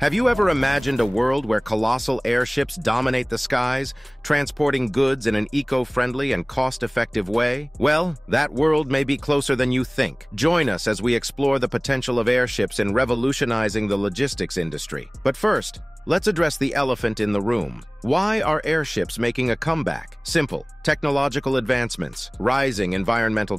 Have you ever imagined a world where colossal airships dominate the skies, transporting goods in an eco-friendly and cost-effective way? Well, that world may be closer than you think. Join us as we explore the potential of airships in revolutionizing the logistics industry. But first, let's address the elephant in the room. Why are airships making a comeback? Simple. Technological advancements, rising environmental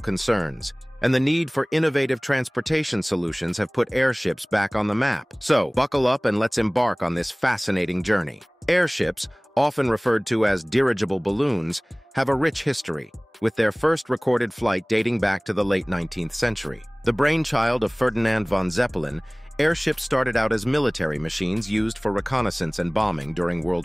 concerns, and the need for innovative transportation solutions have put airships back on the map. So, buckle up and let's embark on this fascinating journey. Airships, often referred to as dirigible balloons, have a rich history, with their first recorded flight dating back to the late 19th century. The brainchild of Ferdinand von Zeppelin, Airships started out as military machines used for reconnaissance and bombing during World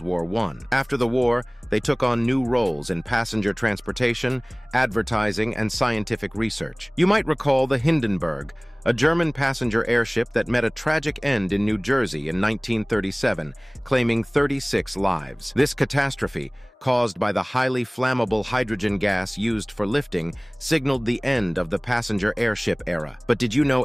War I. After the war, they took on new roles in passenger transportation, advertising, and scientific research. You might recall the Hindenburg, a German passenger airship that met a tragic end in New Jersey in 1937, claiming 36 lives. This catastrophe, caused by the highly flammable hydrogen gas used for lifting, signaled the end of the passenger airship era. But did you know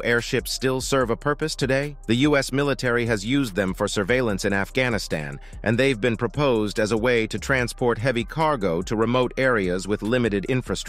airships still serve a purpose today? The U.S. military has used them for surveillance in Afghanistan, and they've been proposed as a way to transport heavy cargo to remote areas with limited infrastructure.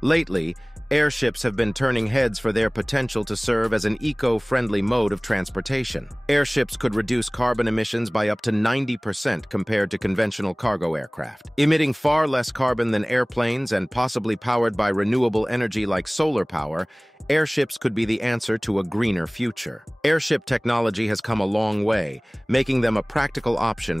Lately, airships have been turning heads for their potential to serve as an eco-friendly mode of transportation. Airships could reduce carbon emissions by up to 90% compared to conventional cargo aircraft. Emitting far less carbon than airplanes and possibly powered by renewable energy like solar power, airships could be the answer to a greener future. Airship technology has come a long way, making them a practical option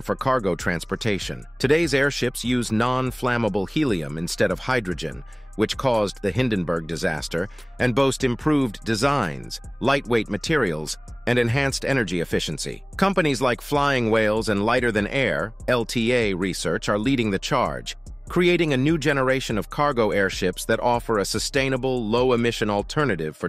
for cargo transportation. Today's airships use non-flammable helium instead of hydrogen, which caused the Hindenburg disaster, and boast improved designs, lightweight materials, and enhanced energy efficiency. Companies like Flying Whales and Lighter Than Air, LTA Research, are leading the charge, creating a new generation of cargo airships that offer a sustainable, low-emission alternative for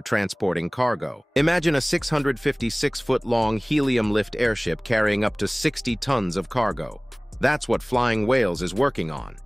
transporting cargo. Imagine a 656-foot-long helium-lift airship carrying up to 60 tons of cargo. That's what Flying Whales is working on.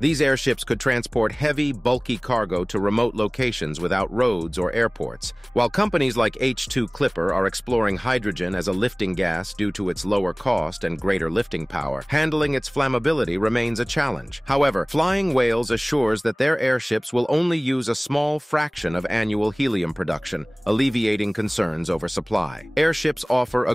These airships could transport heavy, bulky cargo to remote locations without roads or airports, while companies like H2 Clipper are exploring hydrogen as a lifting gas due to its lower cost and greater lifting power. Handling its flammability remains a challenge. However, Flying Whales assures that their airships will only use a small fraction of annual helium production, alleviating concerns over supply. Airships offer a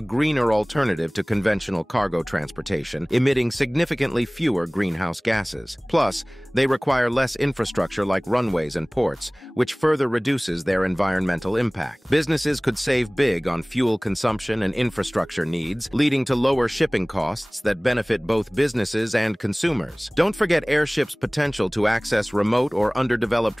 greener alternative to conventional cargo transportation, emitting significantly fewer greenhouse gases. Plus, Plus, they require less infrastructure like runways and ports, which further reduces their environmental impact. Businesses could save big on fuel consumption and infrastructure needs, leading to lower shipping costs that benefit both businesses and consumers. Don't forget airships' potential to access remote or underdeveloped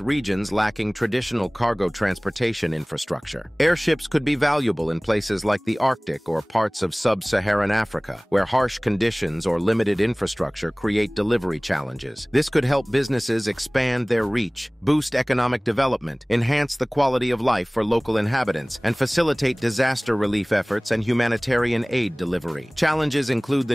regions lacking traditional cargo transportation infrastructure. Airships could be valuable in places like the Arctic or parts of sub-Saharan Africa, where harsh conditions or limited infrastructure create delivery challenges. This could help businesses expand their reach, boost economic development, enhance the quality of life for local inhabitants, and facilitate disaster relief efforts and humanitarian aid delivery. Challenges include the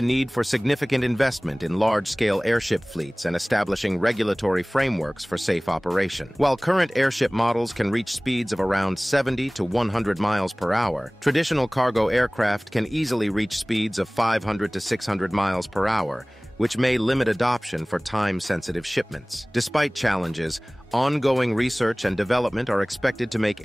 need for significant investment in large-scale airship fleets and establishing regulatory frameworks for safe operation. While current airship models can reach speeds of around 70 to 100 miles per hour, traditional cargo aircraft can easily reach speeds of 500 to 600 miles per hour, which may limit adoption for time-sensitive shipments. Despite challenges, ongoing research and development are expected to make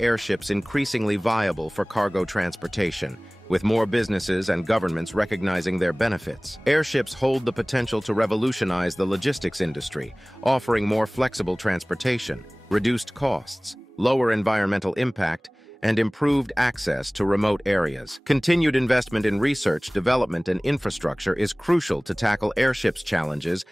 airships increasingly viable for cargo transportation, with more businesses and governments recognizing their benefits. Airships hold the potential to revolutionize the logistics industry, offering more flexible transportation, reduced costs, lower environmental impact, and improved access to remote areas. Continued investment in research, development, and infrastructure is crucial to tackle airships' challenges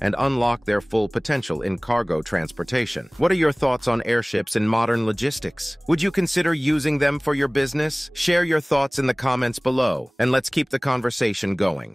and unlock their full potential in cargo transportation. What are your thoughts on airships in modern logistics? Would you consider using them for your business? Share your thoughts in the comments below, and let's keep the conversation going.